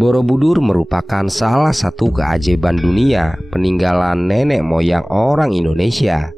Borobudur merupakan salah satu keajaiban dunia peninggalan nenek moyang orang Indonesia.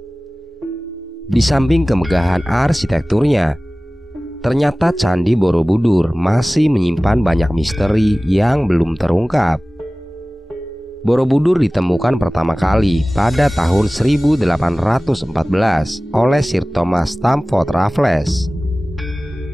Di samping kemegahan arsitekturnya, ternyata Candi Borobudur masih menyimpan banyak misteri yang belum terungkap. Borobudur ditemukan pertama kali pada tahun 1814 oleh Sir Thomas Stamford Raffles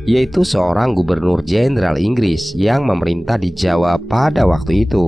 yaitu seorang gubernur jenderal Inggris yang memerintah di Jawa pada waktu itu.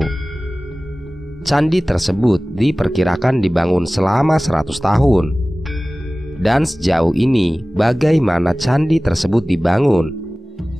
Candi tersebut diperkirakan dibangun selama 100 tahun. Dan sejauh ini, bagaimana candi tersebut dibangun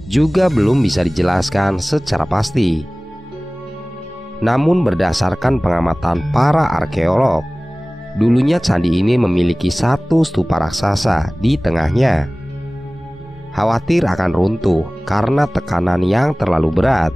juga belum bisa dijelaskan secara pasti. Namun berdasarkan pengamatan para arkeolog, dulunya candi ini memiliki satu stupa raksasa di tengahnya khawatir akan runtuh karena tekanan yang terlalu berat.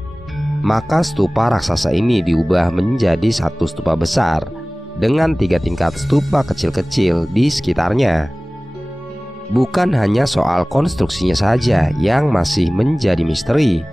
Maka stupa raksasa ini diubah menjadi satu stupa besar dengan tiga tingkat stupa kecil-kecil di sekitarnya. Bukan hanya soal konstruksinya saja yang masih menjadi misteri,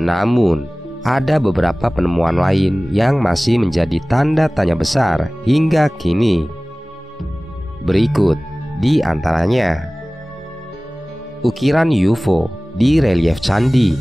namun ada beberapa penemuan lain yang masih menjadi tanda tanya besar hingga kini. Berikut di antaranya ukiran UFO di relief candi.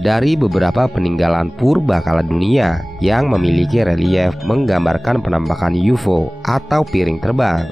Dari beberapa peninggalan purba kala dunia yang memiliki relief menggambarkan penampakan UFO atau piring terbang.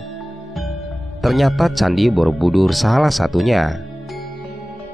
Ternyata Candi Borobudur salah satunya.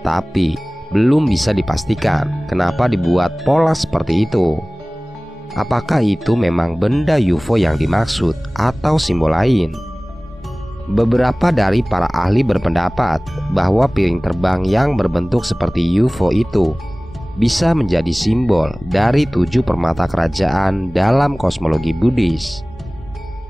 Tapi belum bisa dipastikan kenapa dibuat pola seperti itu. Apakah itu memang benda UFO yang dimaksud atau simbol lain? Beberapa dari para ahli berpendapat bahwa piring terbang yang berbentuk seperti UFO itu bisa menjadi simbol dari tujuh permata kerajaan dalam kosmologi Buddhis.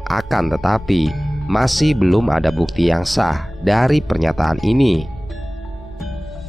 Akan tetapi, masih belum ada bukti yang sah dari pernyataan ini.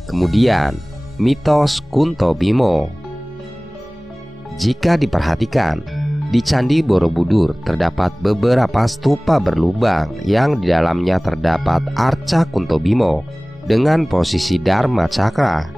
Kemudian, mitos Kunto Bimo. Jika diperhatikan, di Candi Borobudur terdapat beberapa stupa berlubang yang di dalamnya terdapat arca Kuntobimo dengan posisi Dharma Cakra.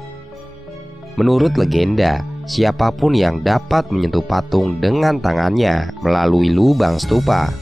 Menurut legenda, siapa pun yang dapat menyentuh patung dengan tangannya melalui lubang stupa,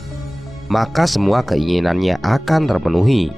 maka semua keinginannya akan terpenuhi.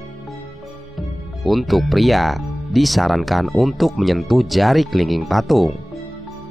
Untuk pria, disarankan untuk menyentuh jari kelingking patung.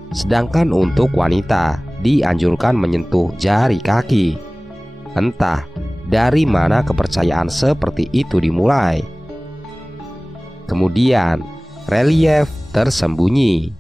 Sedangkan untuk wanita, dianjurkan menyentuh jari kaki. Entah dari mana kepercayaan seperti itu dimulai. Kemudian, relief tersembunyi.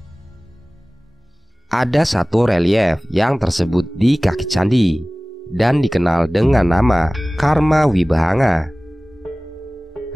Ada satu relief yang tersebut di kaki candi dan dikenal dengan nama Karma Wibahanga.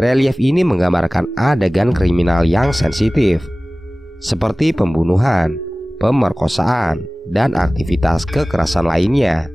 Relief ini menggambarkan adegan kriminal yang sensitif, seperti pembunuhan, pemerkosaan, dan aktivitas kekerasan lainnya.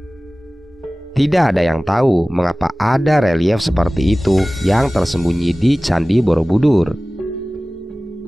Tidak ada yang tahu mengapa ada relief seperti itu yang tersembunyi di Candi Borobudur.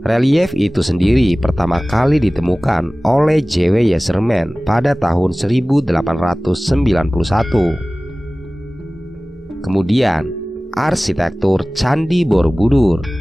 Relief itu sendiri pertama kali ditemukan oleh J.W. Yeserman pada tahun 1891. Kemudian, arsitektur Candi Borobudur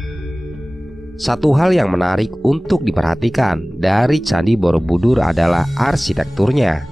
satu hal yang menarik untuk diperhatikan dari Candi Borobudur adalah arsitekturnya.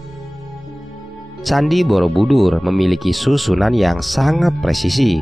Candi Borobudur memiliki susunan yang sangat presisi,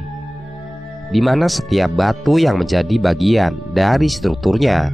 di mana setiap batu yang menjadi bagian dari strukturnya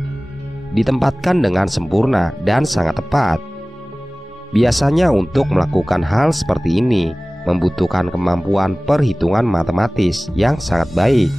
ditempatkan dengan sempurna dan sangat tepat. Biasanya, untuk melakukan hal seperti ini membutuhkan kemampuan perhitungan matematis yang sangat baik.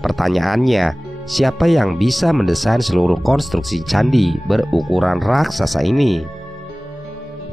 Pertanyaannya, Siapa yang bisa mendesain seluruh konstruksi candi berukuran raksasa ini?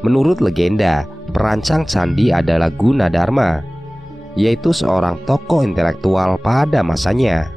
Menurut legenda, perancang candi adalah Guna Dharma, yaitu seorang tokoh intelektual pada masanya.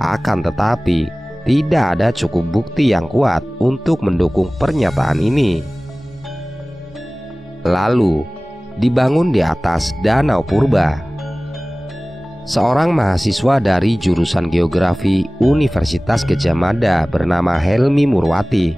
Akan tetapi, tidak ada cukup bukti yang kuat untuk mendukung pernyataan ini. Lalu, dibangun di atas danau purba Seorang mahasiswa dari jurusan geografi Universitas Gajah Mada bernama Helmi Murwati.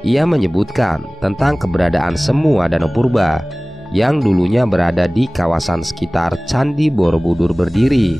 Ia menyebutkan tentang keberadaan semua danau purba yang dulunya berada di kawasan sekitar Candi Borobudur berdiri.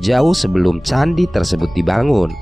Jauh sebelum candi tersebut dibangun,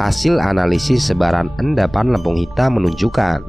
Hasil analisis sebaran endapan lempung hitam menunjukkan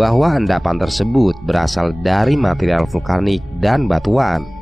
bahwa endapan tersebut berasal dari material vulkanik dan batuan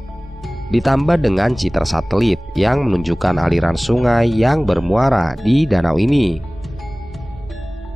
ditambah dengan citra satelit yang menunjukkan aliran sungai yang bermuara di danau ini.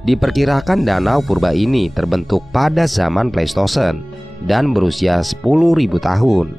Diperkirakan danau purba ini terbentuk pada zaman Pleistosen dan berusia 10.000 tahun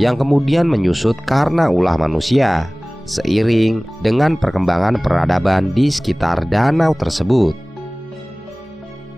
yang kemudian menyusut karena ulah manusia seiring dengan perkembangan peradaban di sekitar danau tersebut.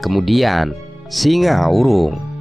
Kemudian, Singa Aurung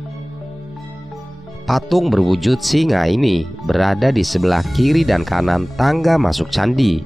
Patung berwujud singa ini berada di sebelah kiri dan kanan tangga masuk candi.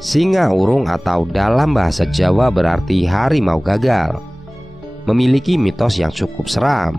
Singa urung atau dalam bahasa Jawa berarti harimau gagal. Memiliki mitos yang cukup seram.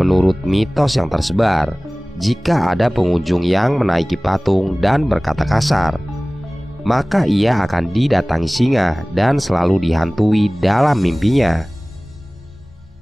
Menurut mitos yang tersebar, jika ada pengunjung yang menaiki patung dan berkata kasar, maka ia akan didatangi singa dan selalu dihantui dalam mimpinya.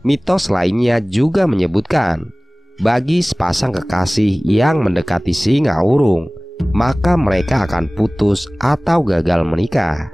Mitos lainnya juga menyebutkan bagi sepasang kekasih yang mendekati singa urung, maka mereka akan putus atau gagal menikah.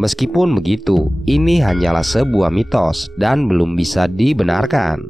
Meskipun begitu, ini hanyalah sebuah mitos dan belum bisa dibenarkan.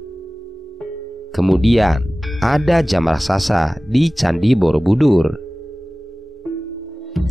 Kemudian, ada jam raksasa di Candi Borobudur.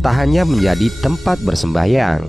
Tak hanya menjadi tempat bersembayang,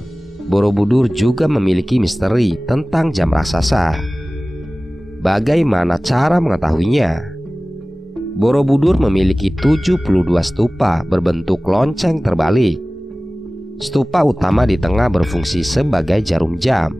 Borobudur juga memiliki misteri tentang jam raksasa. Bagaimana cara mengetahuinya? Borobudur memiliki 72 stupa berbentuk lonceng terbalik. Stupa utama di tengah berfungsi sebagai jarum jam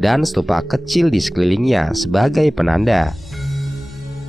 dan stupa kecil di sekelilingnya sebagai penanda.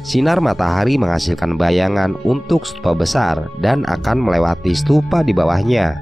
Sinar matahari menghasilkan bayangan untuk stupa besar dan akan melewati stupa di bawahnya.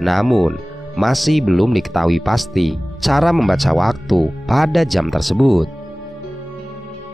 Namun, masih belum diketahui pasti cara membaca waktu pada jam tersebut.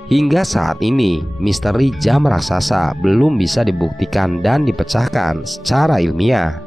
Hingga saat ini, misteri jam raksasa belum bisa dibuktikan dan dipecahkan secara ilmiah.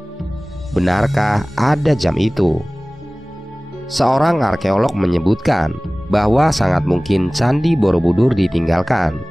Benarkah ada jam itu? Seorang arkeolog menyebutkan bahwa sangat mungkin Candi Borobudur ditinggalkan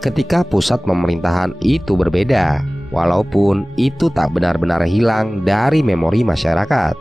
ketika pusat pemerintahan itu berbeda, walaupun itu tak benar-benar hilang dari memori masyarakat.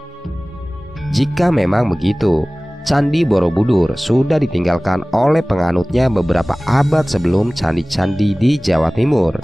Jika memang begitu, Candi Borobudur sudah ditinggalkan oleh penganutnya beberapa abad sebelum candi-candi di Jawa Timur.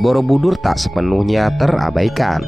Borobudur tak sepenuhnya terabaikan.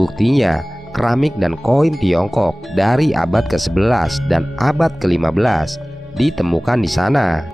Buktinya, keramik dan koin Tiongkok dari abad ke-11 dan abad ke-15 ditemukan di sana.